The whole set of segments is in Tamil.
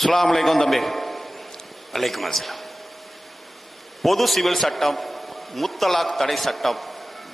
அஸ்லாம் வலைக்கம் தம்பி. வலைக்கம் அஸ்லாம் பொது சிவில் சட்டம் முத்தலாக் தடை சட்டம்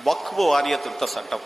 வக்ஃபு வாரிய திருத்த சட்டம்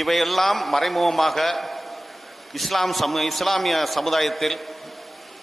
இவையெல்லாம் மறைமுகமாக இஸ்லாம் சமு இஸ்லாமிய சமுதாயத்தில்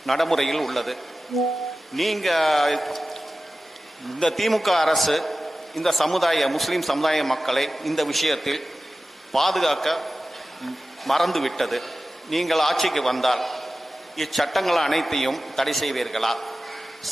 நடைமுறையில் உள்ளது. நீங்கள் இந்த திமுக அரசு இந்த சமுதாய முஸ்லீம் சமுதாய மக்களை இந்த விஷயத்தில் பாதுகாக்க மறந்து விட்டது நீங்கள் ஆட்சிக்கு வந்தால் இச்சட்டங்கள் அனைத்தையும் தடை செய்வீர்களா?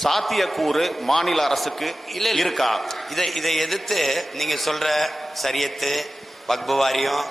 சாத்தியக்கூறு மாநில அரசுக்கு இல்ல. இருக்கா? இதை இதை எதிர்த்து நீங்க சொல்ற சரியத்து வக்பு வாரியம்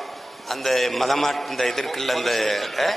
அந்த மதமாட் இந்த இது இருக்குல்ல அந்த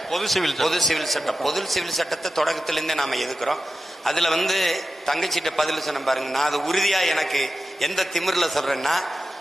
பொது சிவில். பொது சிவில் சட்டம். பொது சிவில் சட்டத்தை தொடக்கத்திலிருந்தே நாம எதுக்குறோம் அதுல வந்து தங்கச்சிட்ட பதில் சொன்ன பாருங்க. நான் அது உறுதியா எனக்கு எந்த திமிர்ல சொல்றேன்னா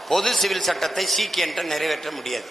பொது சிவில் சட்டத்தை சீக்கியன்ற நிறைவேற்ற முடியாது.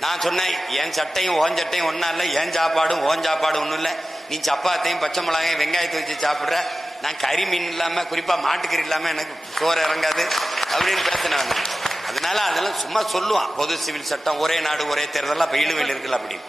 நான் சொன்னேன் என் சட்டையும் ஓன் சட்டையும் ஒன்றா இல்லை என் சாப்பாடும் ஓன் சாப்பாடும் ஒன்றும் இல்லை. நீ சப்பாத்தையும் பச்சை மிளகாயும் வெங்காயத்தை வச்சு சாப்பிட்ற நான் கறி மீன் இல்லாமல் குறிப்பாக மாட்டுக்கறி இல்லாமல் எனக்கு சோறு இறங்காது அப்படின்னு பேசினேன் நான். அதனால அதெல்லாம் சும்மா சொல்லுவான் பொது சிவில் சட்டம் ஒரே நாடு ஒரே தேர்தல் அப்போ இழுவில் இருக்குல்ல அப்படின்னு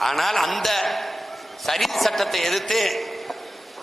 ஆனால் அந்த சரி சட்டத்தை எதிர்த்து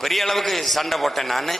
பெரிய அளவுக்கு சண்டை போட்டேன் நான்.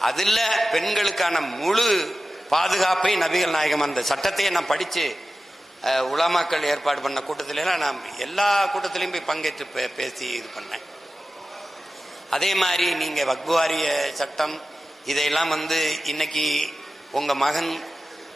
அதில் பெண்களுக்கான முழு பாதுகாப்பை நபிகள் நாயகம் அந்த சட்டத்தையே நான் படித்து உலமாக்கள் ஏற்பாடு பண்ண கூட்டத்திலாம் நான் எல்லா கூட்டத்திலையும் போய் பங்கேற்று பே- பேசி இது பண்ணேன். அதே மாதிரி நீங்கள் வக்புவாரிய சட்டம் இதையெல்லாம் வந்து இன்னைக்கு உங்கள் மகன்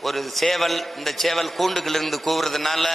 ஒரு சேவல் இந்த சேவல் கூண்டுகளிலிருந்து கூவுறதுனால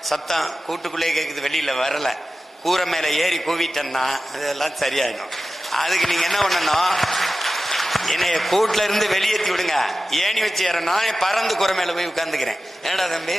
சத்தம் கூட்டுக்குள்ளே கேட்குது வெளியில் வரலை. கூரை மேலே ஏறி கூவிட்டேன்னா அதெல்லாம் சரியாயிடும். அதுக்கு நீங்கள் என்ன பண்ணணும்? என்னைய கூட்டில இருந்து வெளியேற்றி விடுங்க. ஏணி வச்சு ஏறணும். நான் பறந்து குறை மேல போய் உட்காந்துக்கிறேன் என்னடா தம்பி?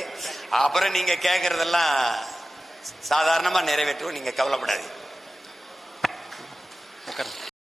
அப்புறம் நீங்க கேட்கறதெல்லாம் சாதாரணமா நிறைவேற்றுவோம். நீங்க கவலைப்படாது உட்காருங்க.